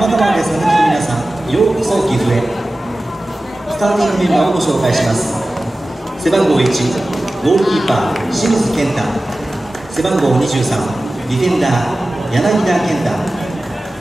玉川でさぬきの皆さんようこそ岐阜へ。スターティングメンバーをご紹介します。背番号1ゴールキーパー清水健太。背番号23ディフェンダー柳田健太。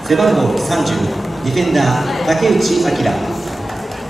背番号30ディフェンダー竹内明。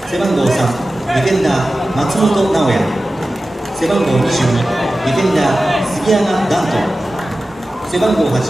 背番号3ディフェンダー松本直也背番号22ディフェンダー杉山ダント背番号8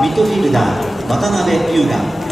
ミッドフィールダー渡辺優雅。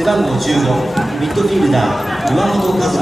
背番号15ミッドフィールダー岩本和樹。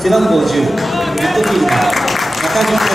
背番号10ミッドフィールダー高木和正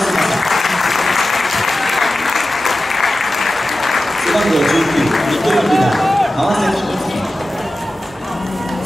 背番号19ミッドフィールダー川崎一樹。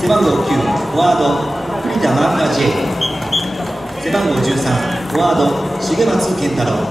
背番号9フォワード栗田マーカー J 背番号13フォワード重松健太郎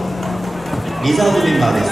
リザーブメンバーです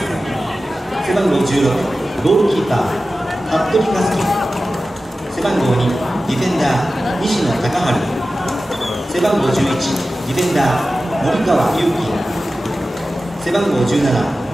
背番号16ゴールキーパー服部和樹。番号2ディフェンダー西野隆治背番号11ディフェンダー森川祐希背番号17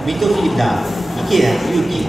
ミッドフィルダー池谷祐希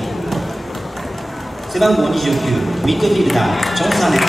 背番号29ミッドフィルダーチョンサネ。背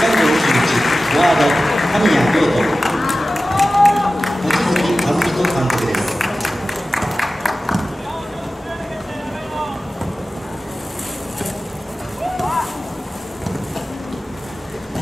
番号21フォワード神谷亮斗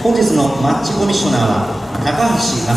本日のマッチコミッショナーは高橋正則。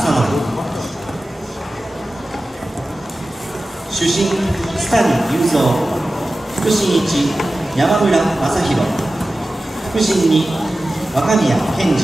主審津谷雄三。副審一山村正弘。副審2若宮健二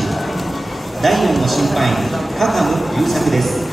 第4の審判員高野優作です。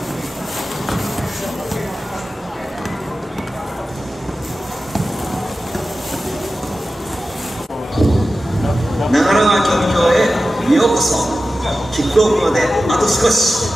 福岡まであと少し。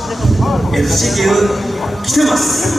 FC 級来てます。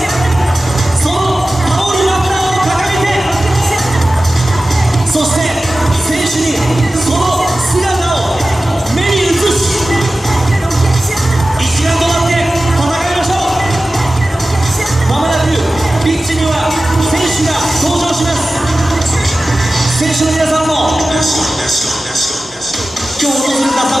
就是大家